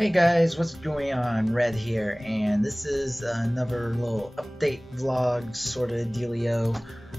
Hey guys, what's going on? Red here, and this is another little update vlog sort of dealio.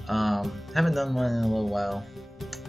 Um, haven't done one in a little while.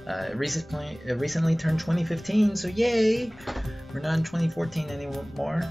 Uh, recently, it recently turned 2015, so yay! We're not in 2014 anymore,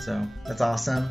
so that's awesome.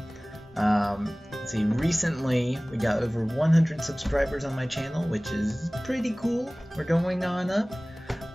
Um, see, recently we got over 100 subscribers on my channel, which is pretty cool. We're going on up.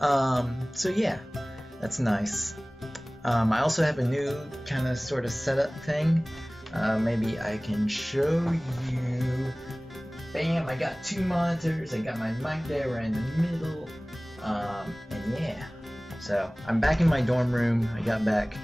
Um, so yeah, that's nice. Um, I also have a new kind of sort of setup thing. Uh, maybe I can show you. Bam! I got two monitors. I got my mic there right in the middle. Um, and yeah, so I'm back in my dorm room. I got back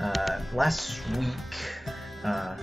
uh, last week. Uh,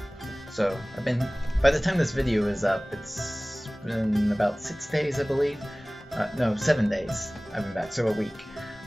so I've been. By the time this video is up, it's been about six days, I believe. Uh, no, seven days. I've been back, so a week,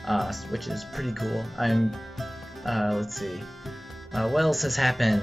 uh, which is pretty cool. I'm uh, let's see. Uh, what else has happened?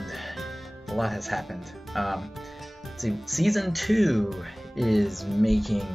A lot has happened. Um, see. Season 2 is making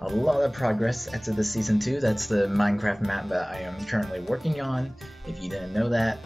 a lot of progress after the season 2. That's the Minecraft map that I am currently working on, if you didn't know that.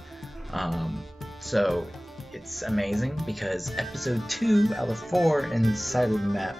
Um, so it's amazing because episode 2 out of 4 inside of the map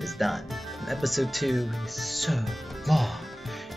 is done. Episode 2 is so long,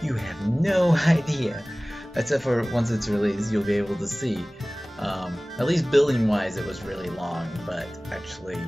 you have no idea except for once it's released, you'll be able to see. Um, at least building wise, it was really long, but actually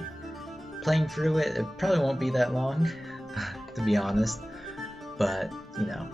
playing through it, it probably won't be that long, to be honest. But, you know,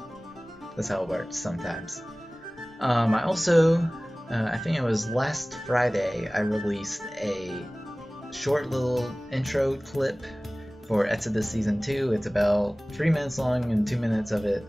that's how it works sometimes. Um, I also, uh, I think it was last Friday, I released a short little intro clip for Exodus Season 2. It's about 3 minutes long and 2 minutes of it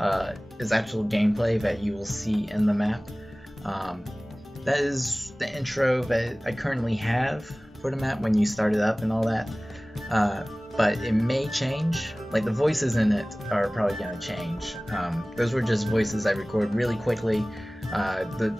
uh, is actual gameplay that you will see in the map. Um, that is the intro that I currently have for the map when you start it up and all that. Uh, but it may change. Like the voices in it are probably going to change. Um, those were just voices I record really quickly. Uh, the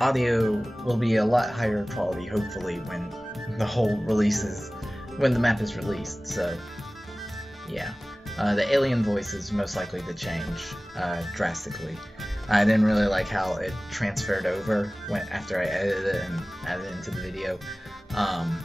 audio will be a lot higher quality, hopefully, when the whole release is, when the map is released. So, yeah. Uh, the alien voice is most likely to change uh, drastically. I didn't really like how it transferred over when after I edited it and added it into the video. Um,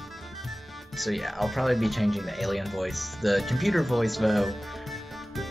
so yeah, I'll probably be changing the alien voice. The computer voice though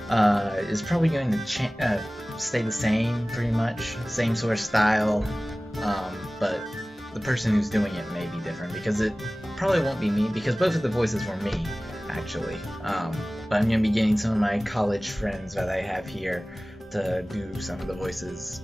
uh, is probably going to uh, stay the same pretty much, same sort of style, um, but the person who's doing it may be different because it probably won't be me because both of the voices were me actually. Um, but I'm gonna be getting some of my college friends that I have here to do some of the voices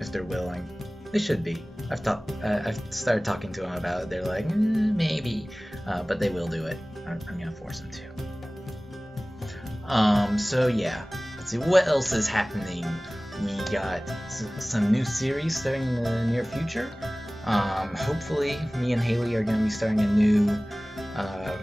if they're willing. They should be. I've talked. Uh, I've started talking to them about it. They're like, mm, maybe, uh, but they will do it. I'm, I'm, gonna force them to. Um. So yeah. Let's see what else is happening. We got some new series starting in the near future. Um, hopefully, me and Haley are going to be starting a new uh,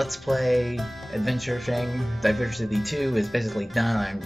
Let's Play adventure thing. Diversity 2 is basically done. I'm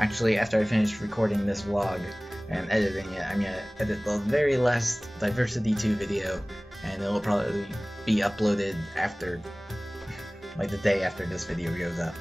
actually, after I finish recording this vlog and editing it, I'm gonna edit the very last Diversity 2 video, and it will probably be uploaded after, like the day after this video goes up.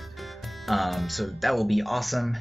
Um, so that will be awesome,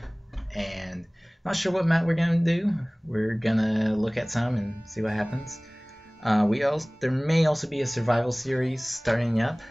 and not sure what map we're gonna do. We're gonna look at some and see what happens. Uh, we also there may also be a survival series starting up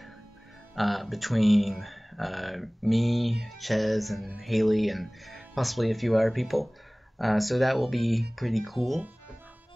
uh, between uh, me, Chez, and Haley, and possibly a few other people. Uh, so that will be pretty cool.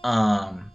Um,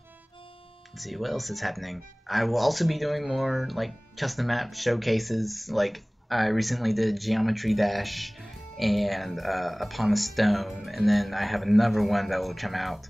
let's see what else is happening. I will also be doing more like custom map showcases. Like I recently did Geometry Dash and uh, Upon a Stone, and then I have another one that will come out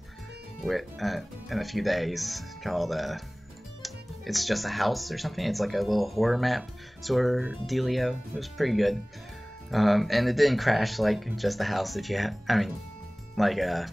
with uh, in a few days called uh, it's just a house or something. It's like a little horror map sort of dealio. It was pretty good. Um, and it didn't crash like just a house if you had. I mean, like uh,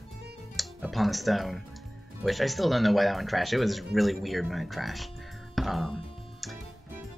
Upon a Stone, which I still don't know why that one crashed. It was really weird when it crashed. Um,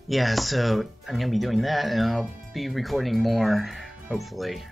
yeah, so I'm gonna be doing that, and I'll be recording more, hopefully.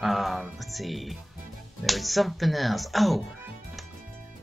Um, let's see. There was something else. Oh,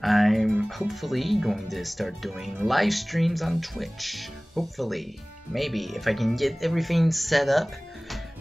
I'm hopefully going to start doing live streams on Twitch. Hopefully. Maybe. If I can get everything set up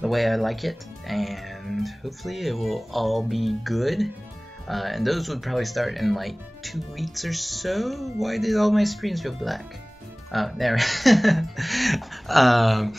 the way I like it. And hopefully it will all be good. Uh, and those would probably start in like two weeks or so. Why did all my screens go black? Oh, there. um,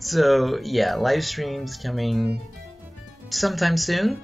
so yeah, live streams coming sometime soon.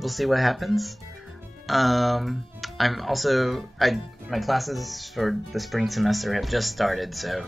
We'll see what happens. Um, I'm also I my classes for the spring semester have just started, so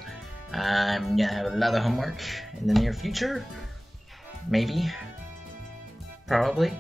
I'm gonna have a lot of homework in the near future. Maybe, probably.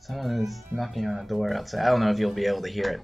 Someone is knocking on a door outside. I don't know if you'll be able to hear it.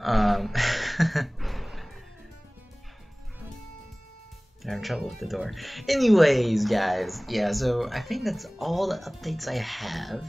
Um, I'm having trouble with the door. Anyways, guys, yeah, so I think that's all the updates I have.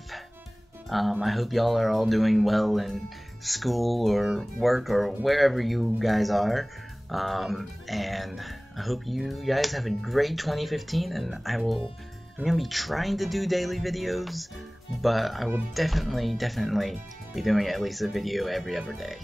Um, I hope y'all are all doing well in school or work or wherever you guys are. Um, and I hope you guys have a great 2015 and I will I'm gonna be trying to do daily videos, but I will definitely, definitely be doing at least a video every other day.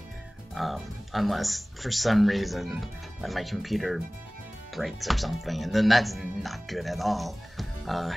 Um, unless for some reason like my computer breaks or something, and then that's not good at all. Uh,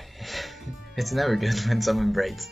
it's never good when someone breaks.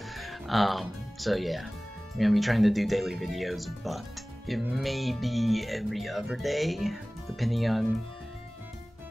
Um, so yeah, I'm gonna be trying to do daily videos, but it may be every other day, depending on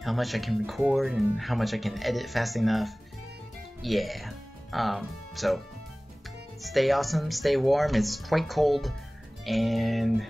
how much I can record and how much I can edit fast enough. Yeah. Um, so stay awesome, stay warm. It's quite cold, and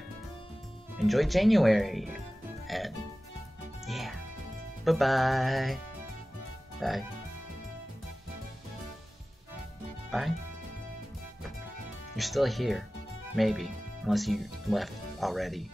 enjoy January. And yeah. Bye-bye. Bye. Bye. You're still here. Maybe. Unless you left already.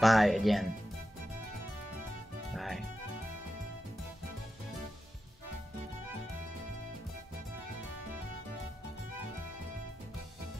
Bye again. Bye.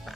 Bye.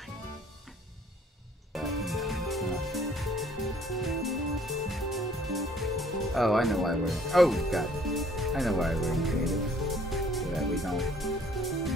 Oh, I know why we're. Oh, God. I know why we're in creative. So that we don't,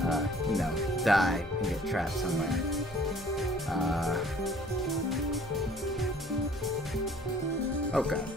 uh, you know, die and get trapped somewhere. Uh. Oh, God.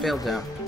Failed jump.